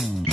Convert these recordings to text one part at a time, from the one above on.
Mm.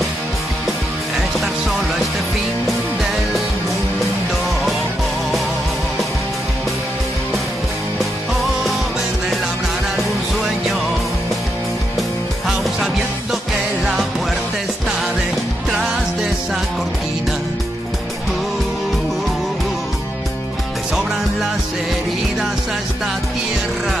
las heridas a esta tierra,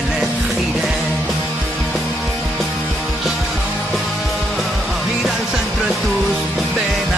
elegiré. Ir al centro de tus venas.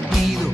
partido.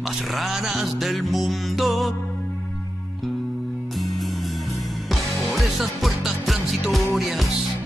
Más raras del mundo. Por esas puertas transitorias,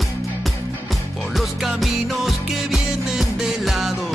por los caminos que vienen de lado,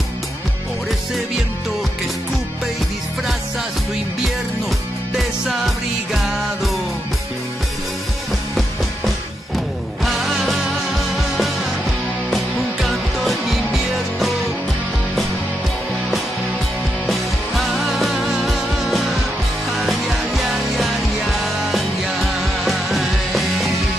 por ese viento que escupe y disfraza su invierno